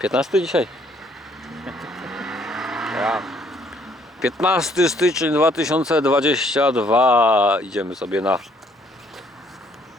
15 dzisiaj? Ja. 15 styczeń 2022 idziemy sobie na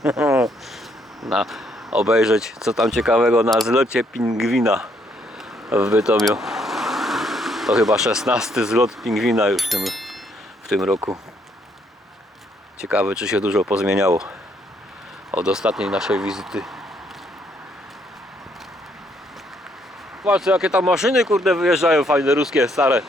na obejrzeć co tam ciekawego na zlocie pingwina w Bytomiu to chyba 16 zlot pingwina już w tym, w tym roku ciekawe czy się dużo pozmieniało od ostatniej naszej wizyty Patrzcie jakie tam maszyny kurde wyjeżdżają fajne ruskie stare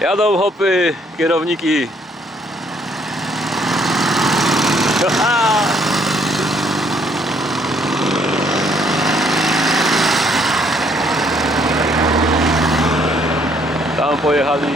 Jadą hopy, kierowniki. Tam pojechali.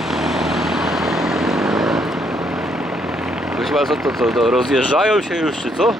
Chyba co to, to, to rozjeżdżają się już czy co?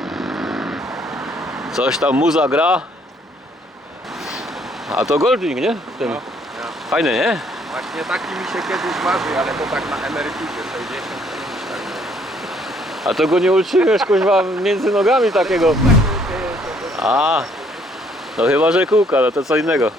Coś tam muza gra. A to Goldwing, nie? Ten. No, Fajny, nie? Właśnie taki mi się kiedyś marzy, ale to tak na emeryturze 60 tak. A to go nie uczyłeś kuźwa między nogami takiego. A, no chyba, że kółka, no to co innego.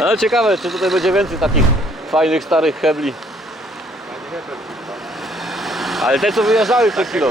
No ciekawe, czy tutaj będzie więcej takich fajnych, starych hebli. Ale te co wyjeżdżały przed chwilą.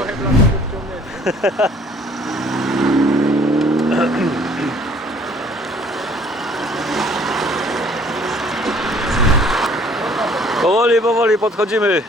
Powoli, powoli podchodzimy.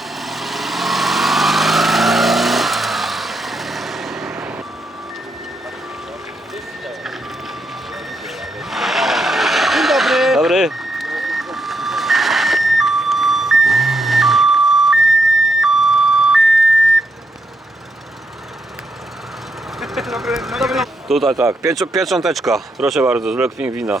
Tutaj tak, pieczo, piecząteczka. Proszę bardzo, zlek pingwina.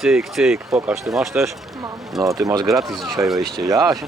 Cyk, cyk, pokaż, ty masz też? Mam. No, ty masz gratis dzisiaj wejście. Ja? się-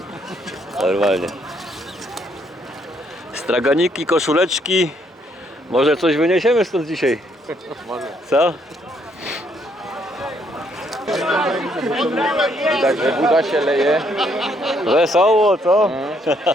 Normalnie. Straganiki, koszuleczki. Może coś wyniesiemy stąd dzisiaj? Co? Widać, że woda się leje. Wesoło, co?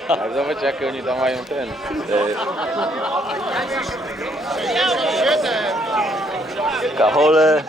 Ale zobacz jakie oni tam mają ten. E, Kachole.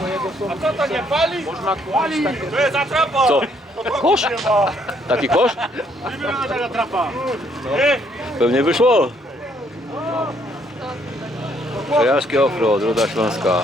Zaemotywany. Co? Kosz? Taki kosz? Pewnie wyszło. Przejażdżki offroad, Ruda Śląska.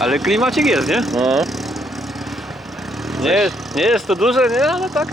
Ale klimacik jest, nie? No. Nie jest, nie jest to duże, nie? Ale tak.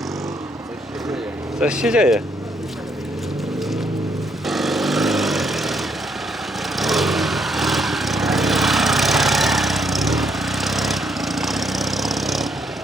Coś się dzieje.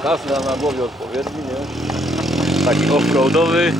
Kasna na głowie odpowiedni, nie? Taki offroadowy.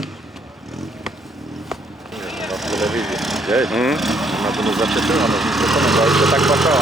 W telewizji. Gdzieś. Mm. Ona to nas zaczepiła, no z mikrofonem, ale się tak patrzała.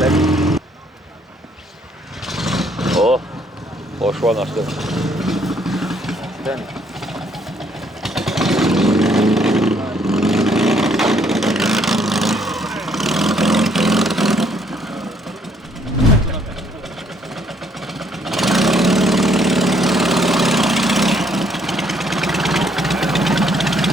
Lepiej. O! Poszła na sztywno. Ten.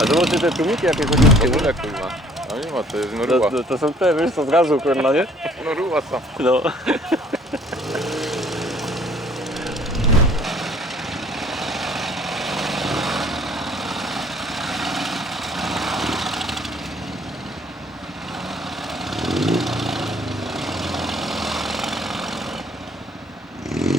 A zobaczcie te tłumiki jakie są niskie. Kierunek kurwa. No nie ma, to jest To, to, to są te, wiesz co, z gazu kurwa, nie? Noruła są. No.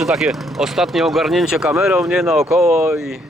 Jeszcze takie ostatnie ogarnięcie kamerą, nie naokoło i,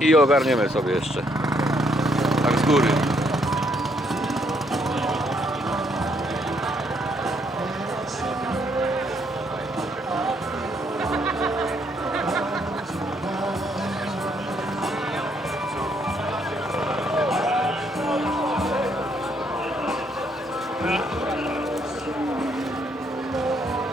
i, i ogarniemy sobie jeszcze. Tak z góry.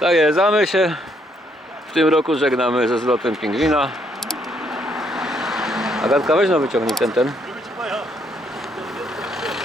Tak jest, a my się w tym roku żegnamy ze zlotem pingwina. Agatka, weź no wyciągnij ten, ten.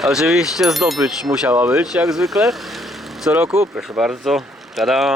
Oczywiście zdobycz musiała być, jak zwykle. Co roku, proszę bardzo, tada,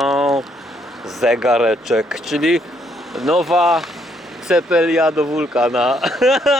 zegareczek, czyli nowa cepelia do wulkana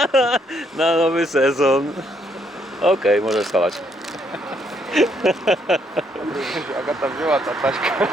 na nowy sezon. Okej, może schować. Agata wzięła ta taśka.